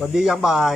วัสดียามบ่าย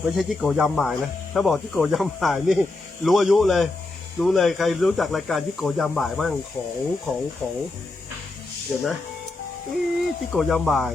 ไม่ใช่จิโกยามบ่ายนะ ถ้าบอกจิโกยามบ่ายนี่ รู้อายุเลย รู้เลยใครรู้จักรายการจิโกยามบ่ายบ้างของของของเดี๋ยวนะอีจิโกยามบ่าย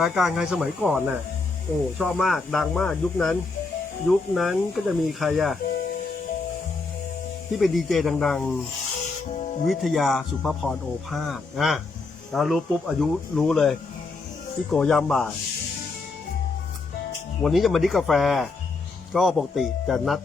รายการใครสมัยก่อนน่ะ โอ้ชอบมากดังมากยุคนั้น ยุคนั้นก็จะมีใครอะที่เป็นดีเจดัง ๆ วิทยาสุภพรโอภาสอะเรารู้ปุ๊บอายุรู้เลย ที่โกยามบ่าย วันนี้จะมาดิกาแฟ ก็ปกติจะนัด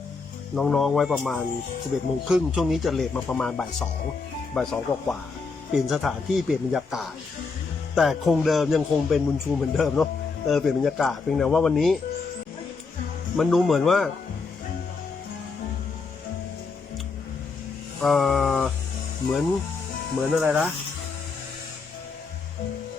น้องๆไว้ประมาณ 11โมงครึ่งช่วงนี้จะเลทมาประมาณบ่ายสองบ่ายสองกว่าๆเปลี่ยนสถานที่เปลี่ยนบรรยากาศ แต่คงเดิมยังคงเป็นบุญชูเหมือนเดิมเนาะเออเปลี่ยนบรรยากาศเพียงแต่ว่าวันนี้ มันดูเหมือนว่าเออเหมือนเหมือนอะไรนะ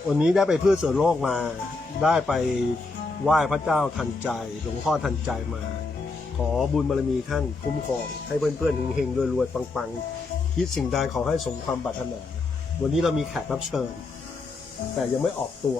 วันนี้ได้ไปพื่อส่วนโลกมา ได้ไปไหว้พระเจ้าทันใจ หลวงพ่อทันใจมา ขอบุญบารมีท่านคุ้มครองให้เพื่อนๆเฮงๆรวยๆปังๆคิดสิ่งใดขอให้สมความปรารถนาวันนี้เรามีแขกรับเชิญ แต่ยังไม่ออกตัว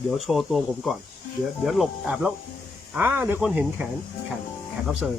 เดี๋ยวโชว์ตัวผมก่อน เดี๋ยวเดี๋ยวหลบแอบแล้วอ่าเดี๋ยวคนเห็นแขนแขนแขกรับเชิญ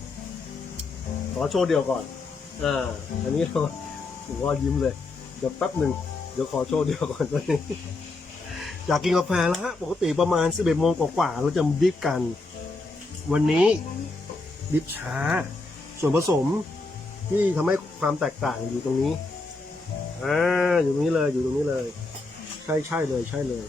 ขอโชว์เดียวก่อนอ่าอันนี้เราผมว่ายิ้มเลยเดี๋ยวแป๊บหนึ่งเดี๋ยวขอโชว์เดียวก่อนวันนี้ อยากกินกาแฟแล้วฮะ ปกติประมาณ 11โมงกว่าๆเราจะดิฟกัน วันนี้ดิฟช้า ส่วนผสมที่ทำให้ความแตกต่างอยู่ตรงนี้ อ่า อยู่ตรงนี้เลย อยู่ตรงนี้เลย ใช่ใช่เลย ใช่เลย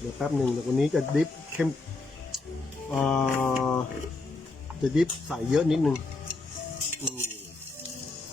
เดี๋ยวแป๊บหนึ่งเดี๋ยววันนี้จะดิฟเข้มเอ่อจะดิฟใส่เยอะนิดนึง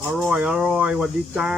อร่อย อร่อย วัดดีจ้า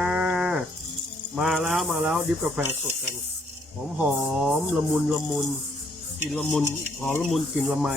มาแล้ว มาแล้ว ดิฟกาแฟสดกัน หอมหอมละมุนละมุนกลิ่นละมุนหอมละมุนกลิ่นละไม่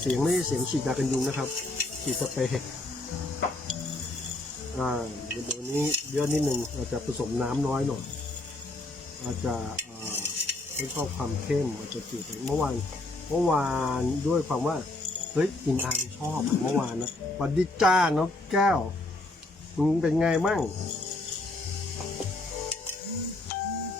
เสียงไม่ใช่เสียงฉีดยากันยุงนะครับ ฉีดสเปรย์อ่าเดี๋ยววันนี้เยอะนิดหนึ่งอาจจะผสมน้ำน้อยหน่อยอาจจะเอ่อไม่ชอบความเข้มอาจจะจืดเมื่อวานเมื่อวานด้วยความว่าเฮ้ยกินอานชอบเมื่อวานนะวัสดีจ้าน้องแก้วมึงเป็นไงมั่ง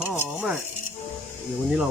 หอมอะเดี๋ยววันนี้เรา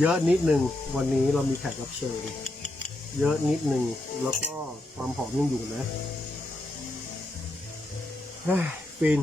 เยอะนิดนึง วันนี้เรามีแขกรับเชิญเยอะนิดนึง แล้วก็ความหอมยังอยู่นะเฮ้ยฟิน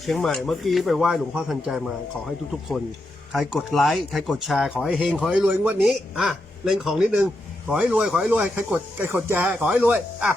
เชียงใหม่เมื่อกี้ไปไหว้หลวงพ่อทันใจมา ขอให้ทุกๆคน ใครกดไลค์ ใครกดแชร์ ขอให้เฮง ขอให้รวยงวดนี้ อะ เล่นของนิดนึง ขอให้รวย ขอให้รวย ใครกด ใครกดแชร์ ขอให้รวย อะ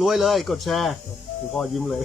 รวยเลย กดแชร์หลวงพ่อยิ้มเลย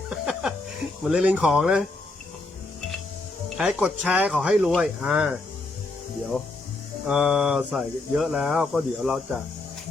มันเล่นเล่นของนะ ใครกดแชร์ขอให้รวย อ่า เดี๋ยวเอ่อใส่เยอะแล้วก็เดี๋ยวเราจะ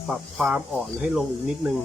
ปรับความอ่อนให้ลงอีกนิดนึง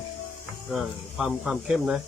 อ่าความความเข้มนะ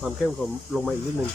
ความเข้มของลงมาอีกนิดนึง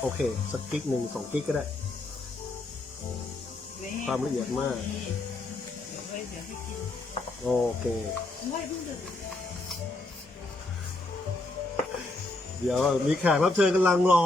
โอเคสักกิ๊กหนึ่งสองกิ๊กก็ได้ ความละเอียดมาก โอเค เดี๋ยวมีแขกรับเชิญกำลังรอ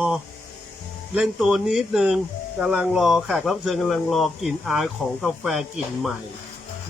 เล่นตัวนิดนึงกำลังรอแขกรับเชิญกำลังรอกลิ่นอายของกาแฟกลิ่นใหม่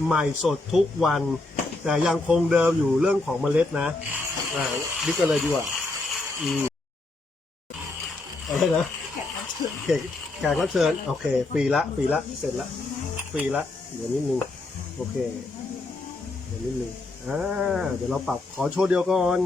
ใหม่สดทุกวัน แต่ยังคงเดิมอยู่เรื่องของเมล็ดนะอ่าดิกันเลยดีกว่าอืมอะไรนะแขกแขกรับเชิญโอเคฟรีละฟรีละเสร็จละฟรีละเดี๋ยวนิดนึงโอเคเดี๋ยวนิดนึงอ่าเดี๋ยวเราปรับขอโชว์เดียวก่อน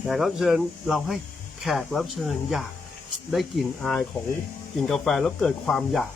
แขกรับเชิญเราให้แขกรับเชิญอยาก ได้กลิ่นอายของกลิ่นกาแฟแล้วเกิดความอยาก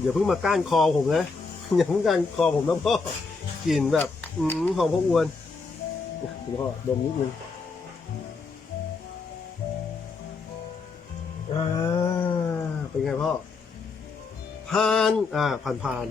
อย่าเพิ่งมาก้านคอผมนะอย่าเพิ่งก้านคอผมนะพ่อกลิ่นแบบ อืมหอมพะอวนคุณพ่อดมนิดนึงอ่าเป็นไงพ่อผ่านอ่าผ่านผ่าน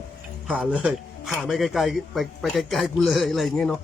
ผ่านเลย ผ่านไปไกลๆไปไปไกลๆกูเลยอะไรอย่างเงี้ยเนาะ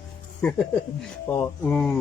พออืม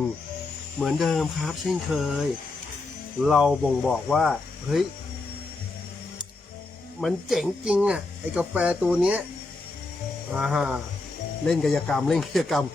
เหมือนเดิมครับเช่นเคย เราบ่งบอกว่าเฮ้ยมันเจ๋งจริงอะไอกาแฟตัวเนี้ยอ่าฮะเล่นกายกรรมเล่นกายกรรม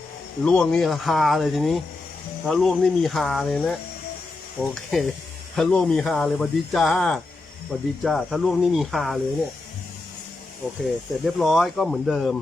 ล่วงนี่ฮาเลยทีนี้ ถ้าล่วงนี่มีฮาเลยนะ โอเค ถ้าล่วงมีฮาเลยสวัสดีจ้าสวัสดีจ้า ถ้าล่วงนี่มีฮาเลยเนี่ย โอเค เสร็จเรียบร้อยก็เหมือนเดิม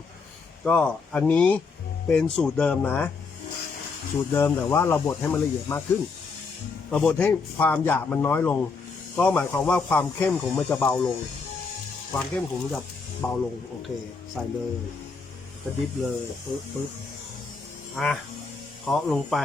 ก็อันนี้เป็นสูตรเดิมนะ สูตรเดิมแต่ว่าเราบดให้มันละเอียดมากขึ้น เราบดให้ความหยาบมันน้อยลง ก็หมายความว่าความเข้มของมันจะเบาลง ความเข้มข้นจะเบาลงโอเค ใส่เลยกระดิบเลยปึ๊บปึ๊บอะเคาะลงไป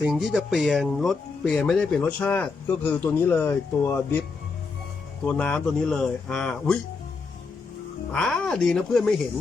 สิ่งที่จะเปลี่ยนรสเปลี่ยนไม่ได้เปลี่ยนรสชาติ ก็คือตัวนี้เลยตัวดิฟตัวน้ำตัวนี้เลย อ่าอุ้ยอ่าดีนะเพื่อนไม่เห็น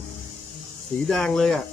สีแดงเลยอะ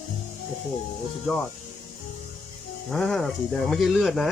โอ้โหสุดยอดอ่าสีแดงไม่ใช่เลือดนะ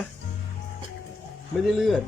ไม่ได้เลือด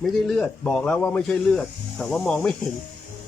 ไม่ได้เลือด บอกแล้วว่าไม่ใช่เลือด แต่ว่ามองไม่เห็น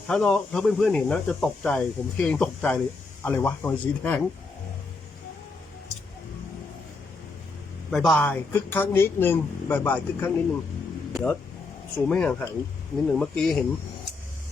ถ้าเราถ้าเพื่อนๆเห็นนะจะตกใจ ผมเองตกใจเลย อะไรวะทำไมสีแดงบายบายคึกคักนิดนึงบายบายคึกคักนิดนึงเดี๋ยวซูมให้ห่างๆนิดหนึ่งเมื่อกี้เห็น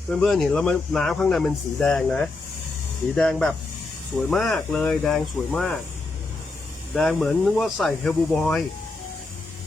เพื่อนๆเห็นแล้วมันน้ำข้างในเป็นสีแดงนะ สีแดงแบบสวยมากเลย แดงสวยมาก แดงเหมือนนึกว่าใส่เฮลบูบอย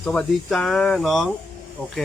สวัสดีจ้าน้อง โอเค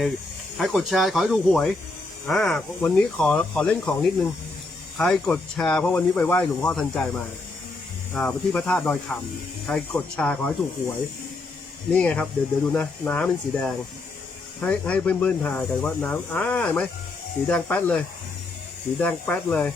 ให้กดแชร์ขอให้ถูกหวยอ่าวันนี้ขอขอเล่นของนิดนึงใครกดแชร์เพราะวันนี้ไปไหว้หลวงพ่อทันใจมาอ่าที่พระธาตุดอยคำใครกดแชร์ขอให้ถูกหวย นี่ไงครับเดี๋ยวเดี๋ยวดูนะ น้ำเป็นสีแดง ให้ให้เพื่อนๆทายกันว่าน้ำอ่าเห็นไหมสีแดงแป๊ดเลย สีแดงแป๊ดเลย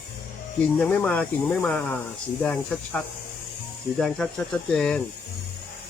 กลิ่นยังไม่มากลิ่นยังไม่มาอ่า สีแดงชัดๆสีแดงชัดชัดชัดเจน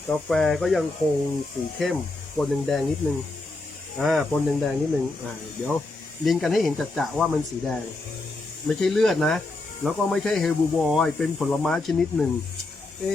กาแฟก็ยังคงสีเข้ม ปนแดงๆนิดนึงอ่าปนแดงๆนิดนึงอ่าเดี๋ยวลิงกันให้เห็นจัดๆว่ามันสีแดง ไม่ใช่เลือดนะ แล้วก็ไม่ใช่เฮลบูบอยเป็นผลไม้ชนิดหนึ่ง เอ๊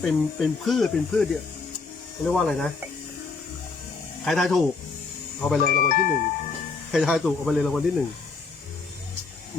เป็นเป็นพืชเป็นพืชเนี่ยเขาเรียกว่าอะไรนะใครทายถูก เอาไปเลยรางวัลที่หนึ่งใครทายถูกเอาไปเลยรางวัลที่หนึ่ง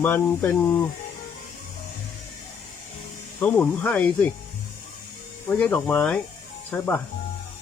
มันเป็นสมุนไพรสิ ไม่ใช่ดอกไม้ ใช่ป่ะ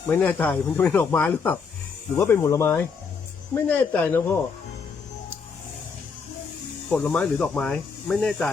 ไม่แน่ใจมันจะเป็นดอกไม้หรือเปล่าหรือว่าเป็นผลไม้ ไม่แน่ใจนะพ่อผลไม้หรือดอกไม้ ไม่แน่ใจ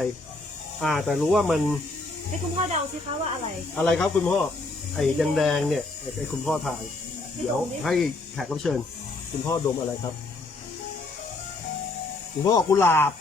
อ่า แต่รู้ว่ามันให้คุณพ่อเดาสิคะว่าอะไร อะไรครับคุณพ่อไอ้แดงๆเนี่ยไอ้ไอ้คุณพ่อถ่าย เดี๋ยวให้แขกรับเชิญ คุณพ่อดมอะไรครับคุณพ่อกุหลาบ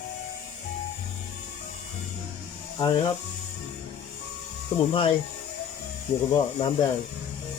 อะไรครับ สมุนไพรนี่คุณพ่อน้ำแดง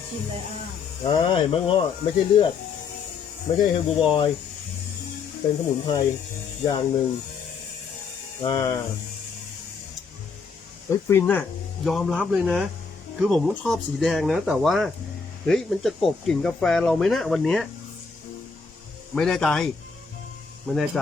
ชิมเลยอ่า อ่าเห็นไหมพ่อไม่ใช่เลือด ไม่ใช่เฮลบูบอย เป็นสมุนไพรอย่างหนึ่งอ่าเฮ้ยฟินน่ะ ยอมรับเลยนะ คือผมก็ชอบสีแดงนะ แต่ว่า เฮ้ย มันจะกบกลิ่นกาแฟเราไหมนะวันเนี้ยไม่แน่ใจ ไม่แน่ใจ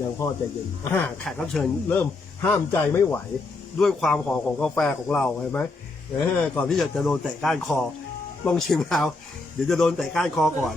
ยังพ่อใจเย็นแขกรับเชิญเริ่มห้ามใจไม่ไหว ด้วยความหอมของกาแฟของเราเห็นไหม เออก่อนที่จะจะโดนแตะก้านคอต้องชิมแล้วเดี๋ยวจะโดนแตะก้านคอก่อน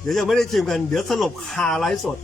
เดี๋ยวยังไม่ได้ชิมกัน เดี๋ยวสลบคาไลฟ์สด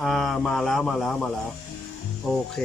อ่ามาแล้วมาแล้วมาแล้ว โอเค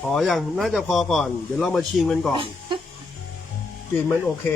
พออย่างน่าจะพอก่อน เดี๋ยวเรามาชิมกันก่อนกินมันโอเค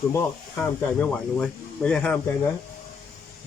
คุณพ่อห้ามใจไม่ไหวเลยเว้ยไม่ใช่ห้ามใจนะ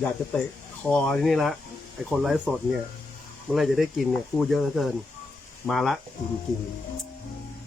อยากจะเตะคอนี่ละไอคนไลฟ์สดเนี่ยเมื่อไหรจะได้กินเนี่ยพูดเยอะเหลือเกิน มาละกินกิน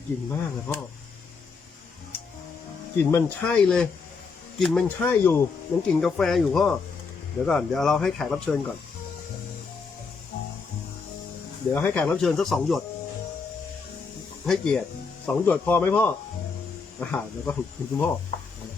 กินมากเลยพ่อกลิ่นมันใช่เลยกลิ่นมันใช่อยู่ยังกลิ่นกาแฟอยู่พ่อเดี๋ยวก่อนเดี๋ยวเราให้แขกรับเชิญก่อน เดี๋ยวให้แขกรับเชิญสักสองหยด ให้เกียรติสองหยดพอไหมพ่ออาหารแล้วก็คุณพ่อ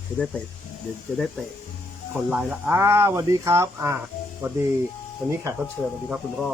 จะได้เตะเดี๋ยวจะได้เตะคนไลน์ละอ่าสวัสดีครับ อ่าสวัสดีวันนี้แขกรับเชิญสวัสดีครับคุณพ่อ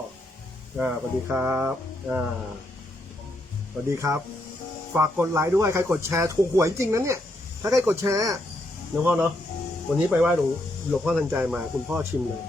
อ่าสวัสดีครับอ่าสวัสดีครับ ฝากกดไลค์ด้วยใครกดแชร์ถูกหวยจริงนะเนี่ย ถ้าใครกดแชร์นะพ่อเนาะวันนี้ไปไหว้หลวงหลวงพ่อทันใจมาคุณพ่อชิมเลย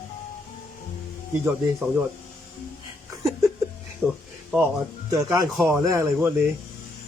กี่หยดดีสองหยดพ่อเจอก้านคอแน่เลยงวดนี้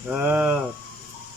เออ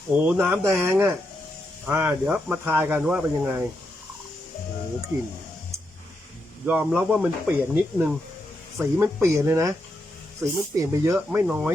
โอ้น้ำแดงอะอ่า เดี๋ยวมาทายกันว่าเป็นยังไงโอ้กลิ่น ยอมรับว่ามันเปลี่ยนนิดนึง สีมันเปลี่ยนเลยนะ สีมันเปลี่ยนไปเยอะไม่น้อย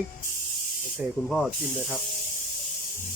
โอเค คุณพ่อชิมเลยครับ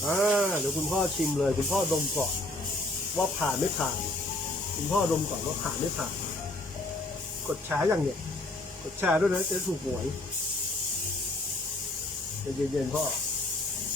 อ่าเดี๋ยวคุณพ่อชิมเลย คุณพ่อดมก่อน ว่าผ่านไม่ผ่าน คุณพ่อดมก่อนว่าผ่านไม่ผ่าน กดแชร์อย่างเนี้ยกดแชร์ด้วยนะจะถูกหวยใจเย็นๆพ่อ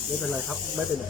ไม่เป็นไรครับ ไม่เป็นไหน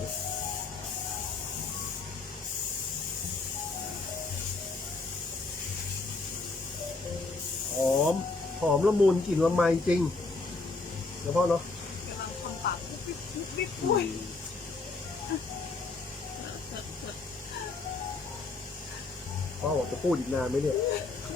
หอม หอมละมุนกลิ่นละไมจริงนะพ่อเนาะกำลังทำปากปุ๊บปิ๊บปุ๊บปิ๊บอือุ้ยมพ่อบอกจะพูดอีกนานไหมเนี่ย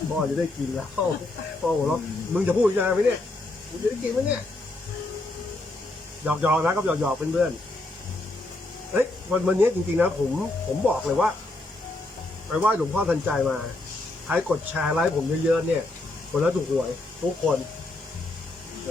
พ่อจะได้กินแล้วพ่อบอกว่ามึงจะพูดอีกนานไหมเนี่ยมึงจะได้กินไหมเนี่ยหยอกหยอกๆนะครับหยอกหยอกๆเพื่อนๆเอ้ยวันวันนี้จริงๆนะผมผมบอกเลยว่า ไปไหว้หลวงพ่อทันใจมาใครกดแชร์ไลฟ์ผมเยอะๆเนี่ย คนละถูกหวย ทุกคน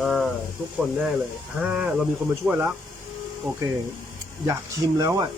อ่าทุกคนแน่เลยอ่าเรามีคนมาช่วยแล้ว โอเค อยากชิมแล้วอะ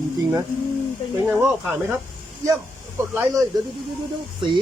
จริงๆนะอืมเป็นเป็นไงไงคะว่าผ่านไหมครับ เยี่ยม กดไลค์เลย เดี๋ยวดูดูดูดูสี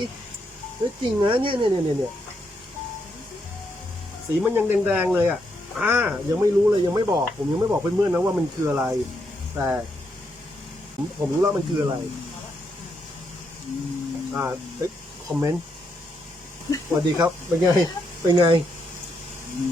เฮ้ยจริงนะเนี่ยเนี่ยเนี่ยเนี่ยสีมันยังแดงๆเลยอะ อ่า ยังไม่รู้เลยยังไม่บอก ผมยังไม่บอกเพื่อนๆนะว่ามันคืออะไร แต่ ผมผมรู้แล้วมันคืออะไร อ่าเอ้ยคอมเมนต์ สวัสดีครับ เป็นไง เป็นไง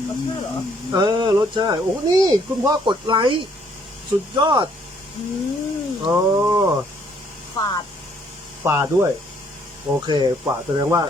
รสชาติเหรอเออ รสชาติ โอ้ นี่ คุณพ่อกดไลค์ สุดยอด อืมอ๋อ ฝาดฝ่าด้วย โอเคฝ่าแสดงว่า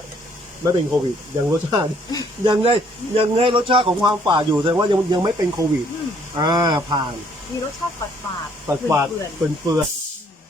ไม่เป็นโควิด ยังรสชาติ ยังได้ยังได้รสชาติของความฝ่าอยู่แสดงว่ายังยังไม่เป็นโควิด อืมอ่า ผ่านมีรสชาติฝาดฝาดปัดฝาดเปื่อนเปื่อนเปื่อน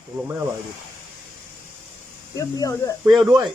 ตกลงไม่อร่อยดิๆเปรี้ยวๆด้วย เปรี้ยวด้วย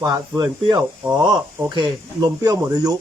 ฝาดเปื่อนเปรี้ยว อ๋อ โอเค ลมเปรี้ยวหมดอายุ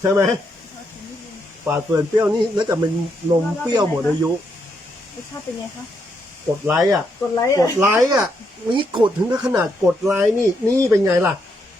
ใช่ไหมฝาดเปื่อนเปรี้ยวนี่น่าจะเป็นนมเปรี้ยวหมดอายุรสชาติเป็นไงคะ กดไลค์อะ กดไลค์กอะดไลค์อะนี่กดถึงขนาดกดไลค์นี่ นี่เป็นไงล่ะ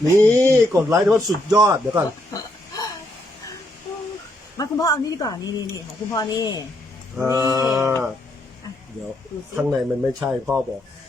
นี่กดไลค์ถือว่าสุดยอดเดี๋ยวก่อนมาคุณพ่อเอานี่ดีกว่านี่นี่นี่ของคุณพ่อนี่ อ่าอะเดี๋ยว ดูสิข้างในมันไม่ใช่พ่อบอกอ่า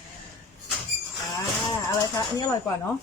อะไรคะ อันนี้อร่อยกว่าเนาะ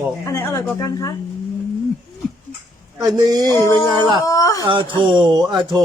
บอกอันไหนอร่อยกว่ากันคะ อันนี้เป็นไงล่ะโอ้อ่าโถอ่าโถ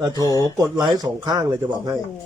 อ่าโถกดไลค์สองข้างเลยจะบอกให้โอ้โห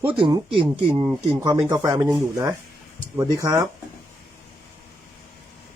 พูดถึงกลิ่นกลิ่นกลิ่นความเป็นกาแฟมันยังอยู่นะสวัสดีครับ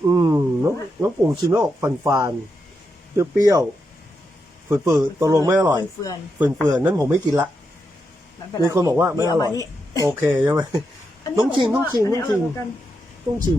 อืมน้องน้องปุ่งชิมแล้วออกฟันฟานๆเปรี้ยวๆฝืดๆตกลงไม่อร่อยเฟื่อนเฟื่อนๆนั้นผมไม่กินละๆไเป็ไรมีคนบอกว่าไม่อร่อยเาานี่ โอเคใช่ไหมอันนี้ต้องชิมขต้องชิมนนี้ต้องชิมร่ยกว่ากันต้องชิม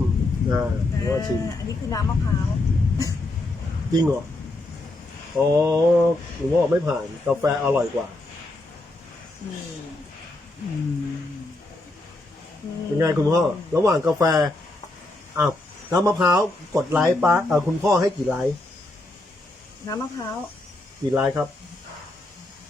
อ่าเพราะว่าชิมอ่าอันนี้คือน้ำมะพร้าวจริงเหรออ๋อหรือว่าไม่ผ่านกาแฟอร่อยกว่านี่เป็นไงคุณพ่อ ระหว่างกาแฟอะน้ำมะพร้าวกดไลค์ป้าเอ่อคุณพ่อให้กี่ไลค์น้ำมะพร้าว กี่ไลค์ครับ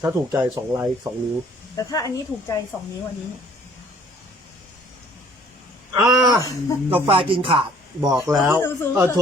ถ้าถูกใจสองไลค์สองนิ้วแต่ถ้าอันนี้ถูกใจสองนิ้วอันนี้ อ่ากาแฟกินขาดบอกแล้วสูงๆ เออโถ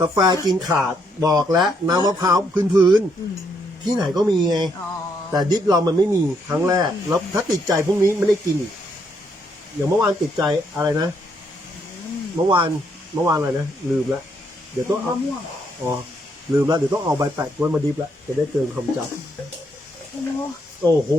กาแฟกินขาดบอกแล้วน้ำมะพร้าวพื้นอืมๆที่ไหนก็มีไง อ๋อแต่ดิฟเรามันไม่มีครั้งแรก แล้วถ้าติดใจพรุ่งนี้ไม่ได้กินอีกอย่างเมื่อวานติดใจอะไรนะ เมื่อวานเมื่อวานอะไรนะลืมละเดี๋ยวต้องมะเอาม่วงอ๋อลืมละเดี๋ยวต้องเอาใบแปะกล้วยมาดิฟละจะได้เติมคำจับโอ้โหโอ้โห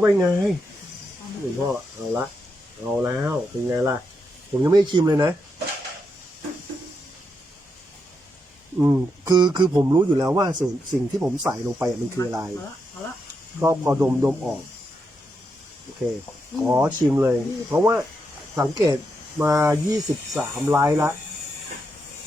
เป็นไงหลวงพ่อเอาละเอาแล้วเป็นไงล่ะ ผมยังไม่ได้ชิมเลยนะ อืม คือคือผมรู้อยู่แล้วว่าสิ่งสิ่งที่ผมใส่ลงไปอะมันคืออะไรเอาละเอาละก็พอดมดมออก โอเค ขอชิมเลย เพราะว่าสังเกตมา 23 ไลค์ละ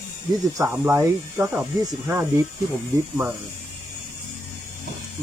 23 ไลค์ก็เท่ากับ 25 ดิฟที่ผมดิฟมา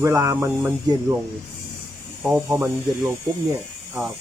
เวลามันมันเย็นลง พอพอมันเย็นลงปุ๊บเนี่ย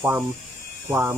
ความความ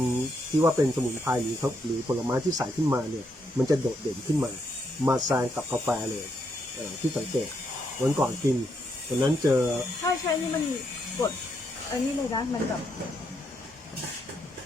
ที่ว่าเป็นสมุนไพรหรือเขาหรือผลไม้ที่ใส่ขึ้นมาเนี่ย มันจะโดดเด่นขึ้นมา มาแซงกับกาแฟเลยอ่าที่สังเกตวันก่อนกินวันนั้นเจอใช่ใช่นี่มันกดอันนี้เลยนะมันแบบ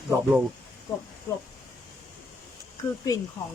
ดรอปลงกลบกลบคือกลิ่นของ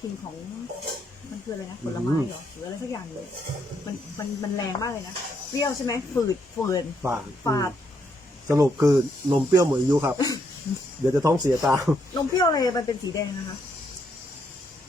กลิ่นของมันคืออะไรนะผลไม้เหรอหรืออะไรสักอย่างเลย มันมันมันแรงมากเลยนะเปรี้ยวใช่ไหมฝืดเฟือนฝาดฝาดสรุปคือนมเปรี้ยวหมดอายุครับ เดี๋ยวจะท้องเสียตามนมเปรี้ยวอะไรมันเป็นสีแดงนะคะ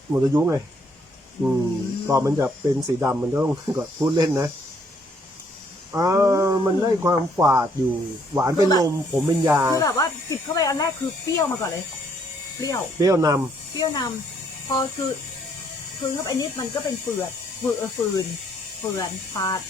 หมดอายุไงอืมอืมก่อนมันจะเป็นสีดำมันต้องก่อนพูดเล่นนะอ่ามันได้ความฝาดอยู่ หวานเป็นนมผมเป็นยาคือแบบว่าจิบเข้าไปอันแรกคือเปรี้ยวมาก่อนเลย เปรี้ยว เปรี้ยวนเปรี้ยวนำพอคือคือเข้าไปนิดมันก็เป็นเฟือดฟืเออฟืนเฟือนฟาด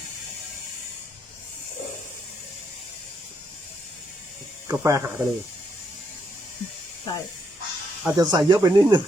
ำกาแฟหายไปเลย ใช่อาจจะใส่เยอะไปนิดหนึ่ง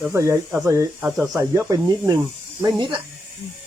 อาจจะใส่อาจจะอาจจะใส่เยอะไปนิดหนึ่งไม่นิดอะ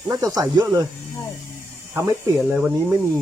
น่าจะใส่เยอะเลยใช่ทำให้เปลี่ยนเลยวันนี้ไม่มี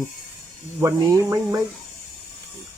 วันนี้ไม่ไม่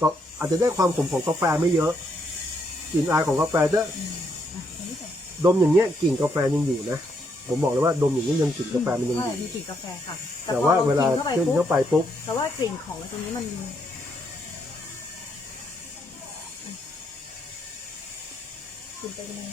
ก็อาจจะได้ความขมของกาแฟไม่เยอะกลิ่นอายของกาแฟจะอืมอะอันนี้ใส่ดมอย่างเงี้ยกลิ่นกาแฟยังอยู่นะผมบอกเลยว่าดมอย่างนี้ยังกลิ่นกาแฟมันยังอใช่ยู่มีกลิ่นกาแฟค่ะแต่ว่าพอรเวลากินเข้าไปขึ้นปุ๊เข้าบไปปุ๊บแต่ว่ากลิ่นของตรงนี้มัน กินเป็นยังไง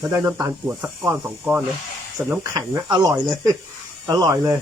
ถ้าได้น้ำตาลกรวดสักก้อนสองก้อนนะใส่น้ำแข็งนะอร่อยเลย อร่อยเลย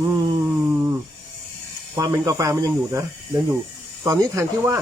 อืม ความเป็นกาแฟมันยังอยู่นะยังอยู่ ตอนนี้แทนที่ว่า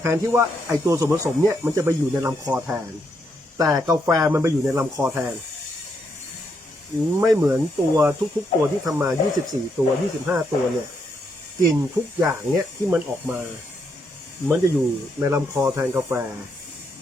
แทนที่ว่าไอตัวส่วนผสมเนี่ยมันจะไปอยู่ในลำคอแทน แต่กาแฟมันไปอยู่ในลำคอแทน ไม่เหมือนตัวทุก ๆ ตัวที่ทำมา 24 ตัว 25 ตัวเนี่ย กลิ่นทุกอย่างเนี่ยที่มันออกมา มันจะอยู่ในลำคอแทนกาแฟ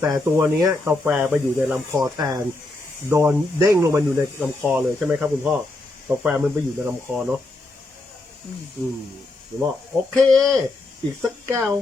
แต่ตัวเนี้ยกาแฟไปอยู่ในลำคอแทนโดนเด้งลงมาอยู่ในลำคอเลยใช่ไหมครับ คุณพ่อกาแฟมันไปอยู่ในลำคอเนาะอืมอืมผมบอโอเค อีกสักแก้ว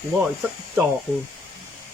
ผมบอกอีกสักจอก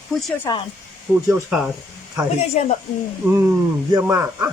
ผู้เชี่ยวชาญ ผู้เชี่ยวชาญไทยผู้เชี่ยวชาญแบบอืมอืมเยี่ยมมากอะ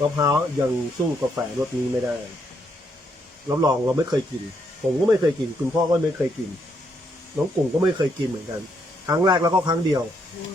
มะพร้าวยังสู้กาแฟรสนี้ไม่ได้รับรองเราไม่เคยกิน ผมก็ไม่เคยกิน คุณพ่อก็ไม่เคยกิน น้องกุ่งก็ไม่เคยกินเหมือนกัน ครั้งแรกแล้วก็ครั้งเดียว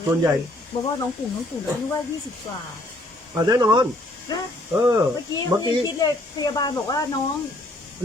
ส่วนใหญ่บอกว่าน้องกลุ่มน้องกลุ่มแล้วนึกว่ายี่สิบกว่าอะแน่นอนนะเออ เมื่อกี้เมื่อเมื่อกี้กี้คิดเลยพยาบาลบอกว่าน้อง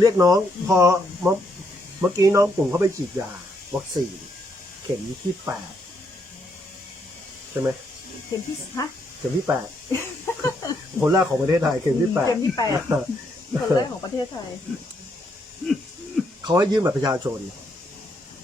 เรียกน้องพอเมื่อเมื่อกี้น้องกุ่งเขาไปฉีดยาวัคซีนเข็มที่แปดใช่ไหมเข็มที่ฮะเข็มที่แปดคนแรกของประเทศไทยเข็มที่แปดเข็มที่แปดคนแรกของประเทศไทย เขาให้ยื่นบัตรประชาชน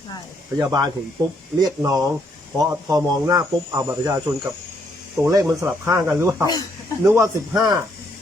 ใช่พยาบาลเห็นปุ๊บเรียกน้องพอพอมองหน้าปุ๊บเอาบัตรประชาชนกับตัวเลขมันสลับข้างกันหรือเปล่า นึกว่าสิบห้า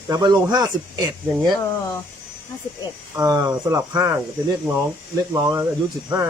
แต่ไปลงห้าสิบเอ็ดอย่างเงี้ยเออห้าสิบเอ็ดอ่าสลับข้างจะเรียกน้องเรียกน้องอายุสิบห้า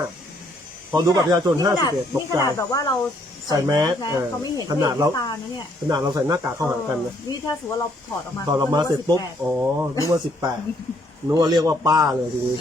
พอดูบัตรประชาชนห้าสิบเอ็ดตกนี่ขใจ นาดแบบว่าเราใส่แมสนะเออเขาไม่เห็นขนาดเราขตานะเนี่ยขนาดเราใส่หน้ากากเข้าหากันนะ เออนี่ถ้าสมมติว่าเราถอดออกมาตอนเรามาเสร็จปุ๊บอ๋อ นึกว่าสิบแปดนึกว่าเรียกว่าป้าเลยทีนี้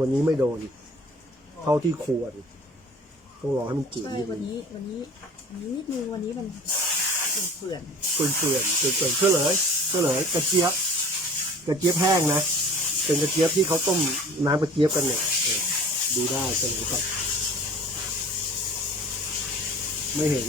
วันนี้ไม่โดน เท่าที่ควร ต้องรอให้มันจืดใช่นิดวันนึงนี้วันนี้วันนี้นิดนึงวันนี้มันเปื่อนเปื่อนเปื่อนเปื่อนเปื่อนเพื่อเลยเพื่อเลยกระเจี๊ยบ กระเจี๊ยบแห้งนะ เป็นกระเจี๊ยบที่เขาต้มน้ำกระเจี๊ยบกันเนี่ยเออดูได้เสนอครับ ไม่เห็น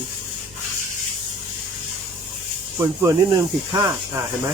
เปื่อนเปื่อนนิดนึงผิดคาดอ่าเห็นไหม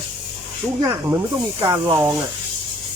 ทุกอย่างมันไม่ต้องมีการลองอะ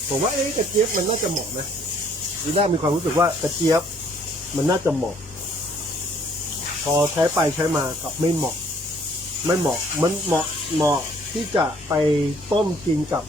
ผมว่าเอ๊ะกระเจี๊ยบมันน่าจะเหมาะนะ ดีด้ามีความรู้สึกว่ากระเจี๊ยบ มันน่าจะเหมาะ พอใช้ไปใช้มากับไม่เหมาะ ไม่เหมาะ มันเหมาะเหมาะที่จะไปต้มกินกับ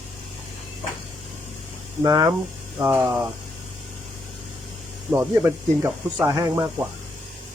น้ำหลอดที่จะไปกินกับพุทราแห้งมากกว่า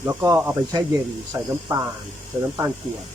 แล้วก็เอาไปแช่เย็นใส่น้ำตาล ใส่น้ำตาลกรวด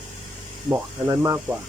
เหมาะอันนั้นมากกว่า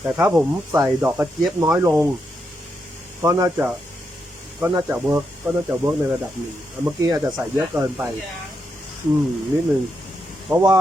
แต่ถ้าผมใส่ดอกกระเจี๊ยบน้อยลง ก็น่าจะ ก็น่าจะเวิร์กก็น่าจะเวิร์กในระดับหนึ่งเมื่อกี้อาจจะใส่เยอะเกินไป อืมนิดนึงเพราะว่า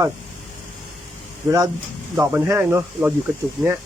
เวลาดอกมันแห้งเนาะเราอยู่กระจุกเนี้ย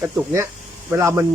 กระจุกเนี้ย เวลามัน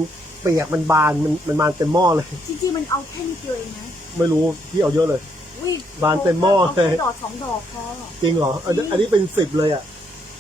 เปียกมันบานมันมันบานเต็มหม้อเลย จริงๆมันเอาแค่นิดเดียวเองนะไม่รู้พี่เอาเยอะเลย อุ้ยบานเต็มหม้อาเลยแค่ดอกสองดอกพอ จริงเหรออันนี้อันนี้เป็นสิบเลยอะ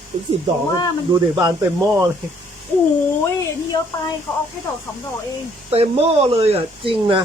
เป็นสิบดอกผมว่ามัน ดูเดี๋ยวบานเต็มหม้อเลย โอ้ยนี่เยอะไปเขาเอาแค่ดอกสองดอกเอง เต็มหม้อเลยอะ จริงนะ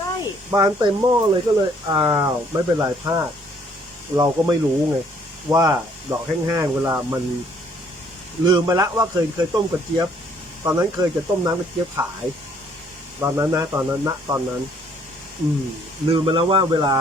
ใช่บานเต็มหม้อเลยก็เลยอ้าวไม่เป็นไรพลาด เราก็ไม่รู้ไง ว่าดอกแห้งๆเวลามันลืมไปละว่าเคยเคยต้มกระเจี๊ยบ ตอนนั้นเคยจะต้มน้ำกระเจี๊ยบขาย ตอนนั้นนะตอนนั้นณตอนนั้น อืม ลืมไปแล้วว่าเวลา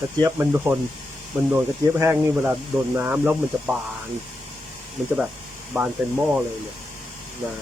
กระเจี๊ยบมันโดนมันโดนกระเจี๊ยบแห้งนี่เวลาโดนน้ำแล้วมันจะบาน มันจะแบบบานเต็มหม้อเลยเนี่ย น้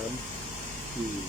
ำอืม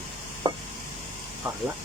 ผ่านละ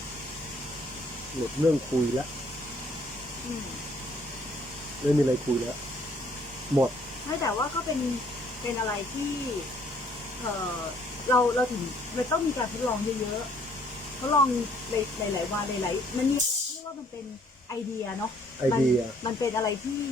หมดเรื่องคุยละอืมไม่มีอะไรคุยแล้ว หมดไม่แต่ว่าก็เป็นเป็นอะไรที่เออเราเราถึงมันต้องมีการทดลองเยอะๆทดลองหลายๆวันหลายๆมันมีเรียกว่ามันเป็นไอเดียเนาะไอเดียมันมันเป็นอะไรที่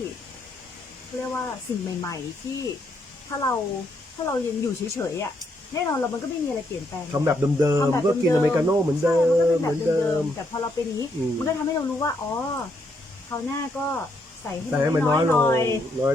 เรียกว่าสิ่งใหม่ ๆ ที่ถ้าเราถ้าเรายังอยู่เฉยๆอะ แน่นอนเรามันก็ไม่มีอะไรเปลี่ยนแปลง ทำแบบเดิมทำแบบๆ ก็กินอเมริกาโน่เหมือนเดิม ใช่เหมันมือนก็เป็นแบบเดิเดิมมๆแต่พอเราเป็นอย่างนี้ อืม มันก็ทำให้เรารู้ว่า อ๋อคราวหน้าก็ใใส่ให้ใส่ให้มันน้อยลง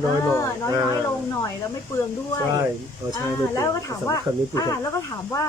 น้อยๆหน่อยเน้อยน้อยอ่าลงหน่อยแล้วไม่เปลืองด้วย ใช่เออใช่ไม่อ่าแล้วก็ถามว่าสำคัญไม่เปลี่ยนอ่าแล้วก็ถามว่า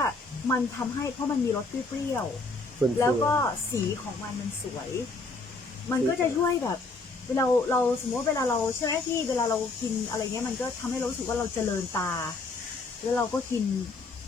มันทำให้เพราะมันมีรสเปรี้ยวเฟื่อนๆ ๆแล้วก็สีของมันมันสวย มันก็จะช่วยแบบ เวลาเราสมมติว่าเวลาเราใช่ไหมที่เวลาเรากินอะไรเงี้ยมันก็ทำให้เรารู้สึกว่าเราเจริญตา แล้วเราก็กิน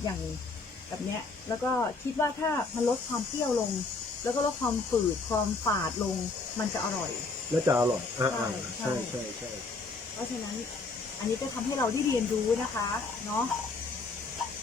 อย่างแบบเนี้ย แล้วก็คิดว่าถ้ามันลดความเปรี้ยวลง แล้วก็ลดความฝืดความฝาดลง มันจะอร่อยน่าจะอร่อยอ่าอ่าใช่ใช่ใช่ใช่เพราะฉะนั้นอันนี้ก็ทำให้เราได้เรียนรู้นะคะเนาะ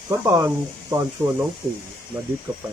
ก็ตอนตอนชวนน้องปู่มาดิฟกาแฟ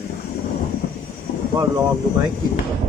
ว่าลองดูไหมกินก่อน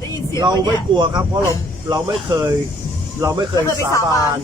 ได้ยินเสียงเราไหมไม่เนี่ยกลัวครับ เพราะเราเราไม่เคย เราไม่เคยเราเคยไปสาสาบาบานน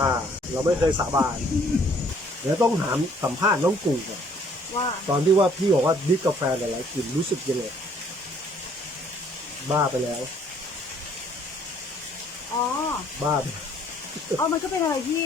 อ่า เราไม่เคยสาบาน เดี๋ยวต้องถามสัมภาษณ์น้องกูก่อนว่า ตอนที่ว่าพี่บอกว่าดิฟกาแฟหลายๆกลิ่นรู้สึกยังไงบ้าไปแล้ว อ๋อ บ้าไปอ๋อ มันก็เป็นอะไรที่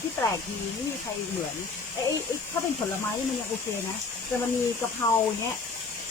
ที่แปลกดีไม่มีใครเหมือนไอ้ไอ้ไอ้ถ้าเป็นผลไม้นี่มันยังโอเคนะ แต่มันมีกะเพราเนี้ย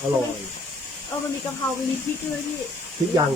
อร่อย เออ มันมีกะเพรา มันมีพริกด้วยที่พริกยัง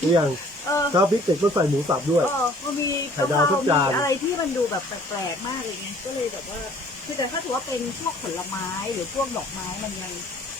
พริกยัง เออถ้าพริกเสร็จก็ใส่หมูสับด้วย เออมันมีไข่กะเพดาวราทุกมีจานอะไรที่มันดูแบบแปลกๆมากเลยไงก็เลยแบบว่าคือแต่ถ้าถือว่าเป็นพวกผลไม้หรือพวกดอกไม้มันยัง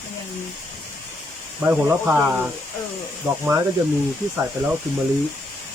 มันยังใบโหระพา โอเคอยู่เออดอกไม้ก็จะมีที่ใส่ไปแล้วคือมะลิ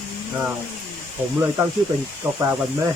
อืมอ่า ผมเลยตั้งชื่อเป็นกาแฟวันแม่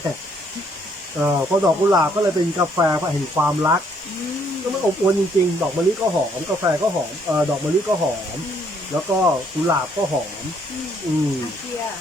เออเพราะดอกกุหลาบก็เลยเป็นกาแฟแห่งความรัก อืมก็มันอบอวลจริงๆ ดอกมะลิก็หอม กาแฟก็หอม เออดอกมะลิก็หอม อืม แล้วก็กุหลาบก็หอม อืมอืมอาเชียร์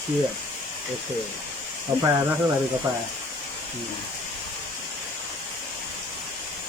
เชียบโอเคกาแฟนะข้างในเป็นกาแฟ อืม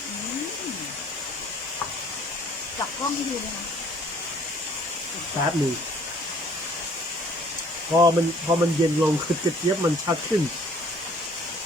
อืมจับกล้องให้ดูนะคะแป๊บหนึ่งพอมันพอมันเย็นลงคือกระเจี๊ยบมันชัดขึ้น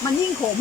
มันยิ่งขม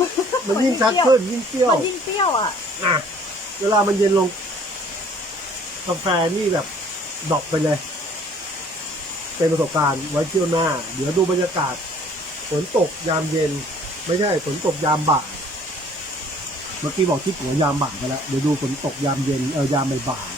มันยิ่งชัดขึ้นยิ่งเปรี้ยวมันยิ่งเปรี้ยวอะ อะเวลามันเย็นลง กาแฟนี่แบบ ดอกไปเลย เป็นประสบการณ์ไว้เที่ยวหน้า เดี๋ยวดูบรรยากาศฝนตกยามเย็น ไม่ใช่ฝนตกยามบ่ายเมื่อกี้บอกที่หัวยามบ่ายไปแล้วเดี๋ยวดูฝนตกยามเย็นเออยามบ่าย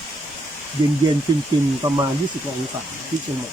เย็นเย็นๆฟินๆประมาณ 20องศาที่เชียงใหม่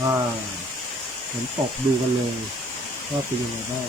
อ่าฝนตกดูกันเลยว่าเป็นยังไงบ้าง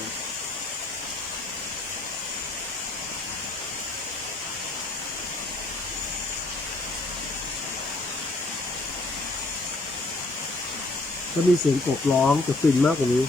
ก็มีเสียงกบร้องจะฟินมากกว่านี้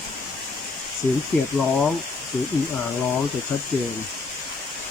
เสียงเกียดร้อง เสียงอึ่งอ่างร้องจะชัดเจน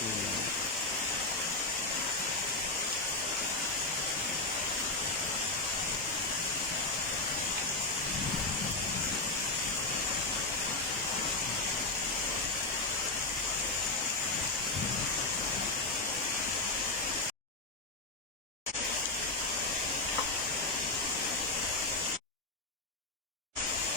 อืม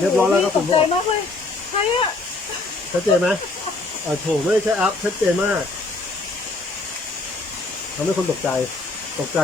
เรียบร้อยแล้วครับ ต คุ ก ณ ใจพ่อมากเลยใครอะชัดเจนไหมเออโถไม่ใช่อัพชัดเจนมากทำให้คนตกใจ ตกใจ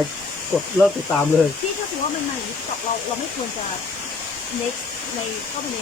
กดเลิกติดตามเลย ที่ถ้าสมมติว่ามันมาอย่างนี้ตอกเราเราไม่ควรจะ next ในเข้าไปใน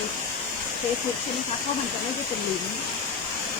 Facebook ใช่ไหมคะเพราะมันจะไม่ได้เป็นลิงก์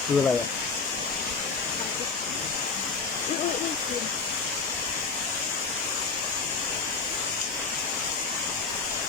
คืออะไรอะอุ้ยอุ้ยอุ้ยคุณ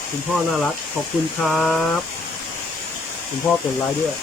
คุณพ่อน่ารัก ขอบคุณครับ คุณพ่อกดไลค์ด้วย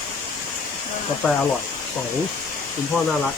กาแฟอร่อยสองคุณพ่อน่ารัก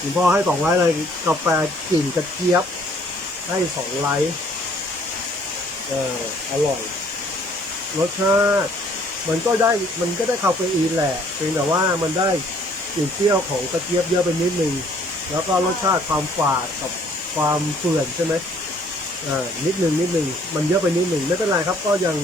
คุณพ่อให้สองไลค์เลยกาแฟกลิ่นกระเจี๊ยบ ให้สองไลค์เอออร่อยรสชาติมันก็ได้มันก็ได้คาเฟอีนแหละเพียงแต่ว่ามันได้กลิ่นเปรี้ยวของกระเจี๊ยบเยอะไปนิดนึงแล้วก็รสชาติความฝาดกับความเฟื่อนใช่ไหมอ่านิดนึงนิดนึงมันเยอะไปนิดนึงไม่เป็นไรครับก็ยัง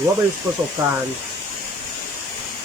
ถือว่าเป็นประสบการณ์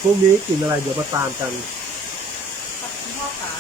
พรุ่งนี้กินอะไรเดี๋ยวมาตามกันคุณพ่อขา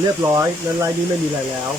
เรียบร้อยนั้นไลน์นี้ไม่มีอะไรแล้ว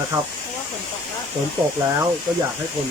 นะครับเพราะว่าฝนตกแล้วฝนตกแล้วก็อยากให้คน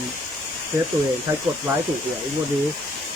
เซฟตัวเองใครกดไลค์ถูกหวยงวดนี้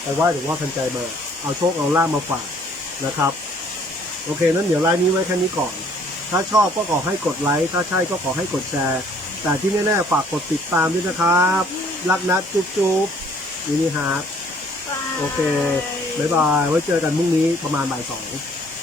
ไปไหว่าถึงว่าทันใจมา เอาโชคเอาล่าบมาฝากนะครับ โอเคนั้นเดี๋ยวไลน์นี้ไว้แค่นี้ก่อน ถ้าชอบก็ขอให้กดไลค์ถ้าใช่ก็ขอให้กดแชร์ แต่ที่แน่ๆฝากกดติดตามด้วยนะครับ รักนัดจุ๊บจุ๊บ มินิฮาร์ดโอเคบ๊ายบายไว้เจอกันพรุ่งนี้ประมาณบ่ายสอง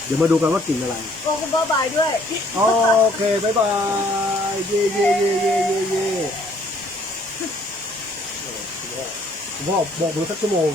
เดี๋ยวมาดูกันว่ากลิ่นอะไร โอ้คุณพ่อบายด้วย โอเคบายบาย เย่เย่เย่เย่เย่เย่ผมบอกบอกดูสักชั่วโมง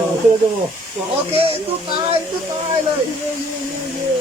บอกชั่วโมงโอเคตู้ตายตู้ตายเลยเย่เย่เย่เย่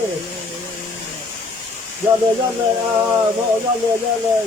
ยอดเลยยอดเลยอ่าพ่อยอดเลยยอดเลย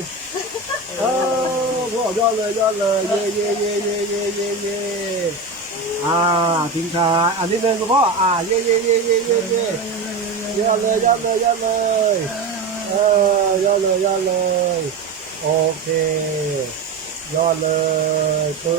เออพ่อยอดเลยยอดเลยเย่เย่เย่เย่เย่เย่เย่อ่าทิ้งท้ายอันนี้หนึ่งคุณพ่ออ่าเย่เย่เย่เย่เย่เย่ยอดเลยยอดเลยยอดเลยเออยอดเลยยอดเลยโอเคยอดเลยปึ๊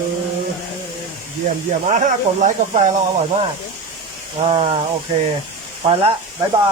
บเยี่ยมเยี่ยมอะกดไลค์กาแฟเราอร่อยมากอ่าโอเค ไปละบายบา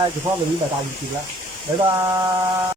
ยคุณพ่อวันนี้บายบายจริงๆแล้วบายบาย